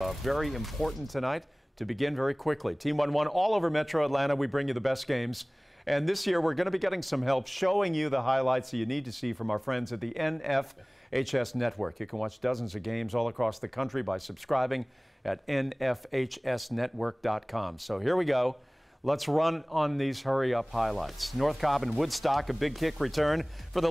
Uh, very important tonight to begin very quickly. Team 1 1 all over Metro Atlanta. We bring you the best games. And this year, we're going to be getting some help showing you the highlights that you need to see from our friends at the NFHS Network. You can watch dozens of games all across the country by subscribing at nfhsnetwork.com. So here we go. Let's run on these hurry up highlights. North Cobb and Woodstock, a big kick return for the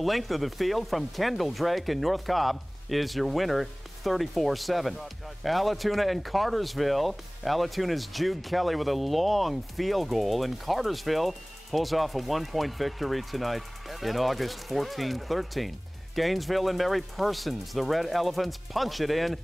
length of the field from Kendall Drake, and North Cobb is your winner 34 7. Allatoona and Cartersville. Allatoona's Jude Kelly with a long field goal, and Cartersville pulls off a one point victory tonight in August 14 13. Gainesville and Mary Persons. The Red Elephants punch it in,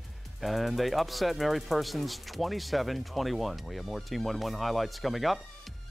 and they upset Mary Persons 27 21. We have more Team 1 1 highlights coming up,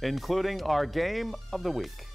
including our game of the week.